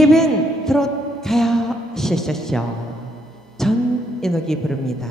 BKBN 트롯 가요 쇼쇼쇼 전인옥이 부릅니다.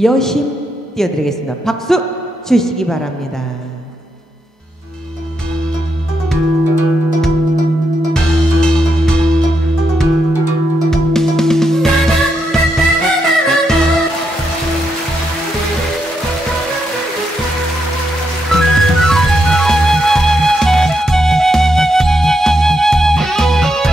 여심 띄워드리겠습니다. 박수 주시기 바랍니다.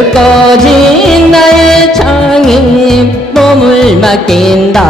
헐거진 나의 창이 몸을 맡긴다.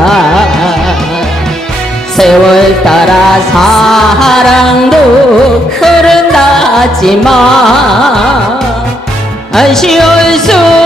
세월 따라 사랑도 흐른다지만 아쉬울 수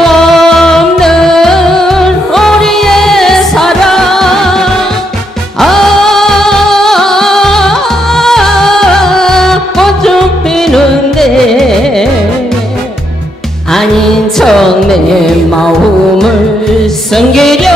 아닌 척내 마음을 숨기려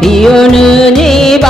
비오는 이밤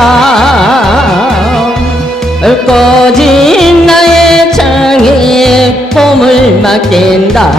붉어진 나의 창에 봄을 맡긴다.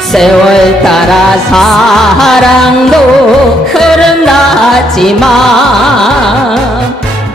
세월 따라 사랑도 흐른다지만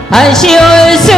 아쉬울 수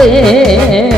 피는데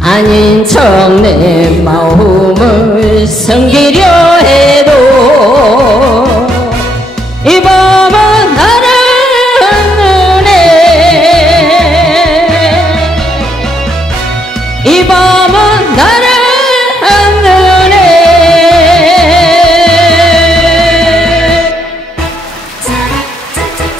아닌 척 내 마음을 숨기려 해도